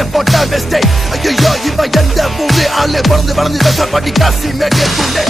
வச்சு சீனே போட்டா ஐயோ இவன் எந்த ஊரு ஆளு பிறந்து வளர்ந்து கஷ்டப்பட்டு காசி மேட்டே துண்டே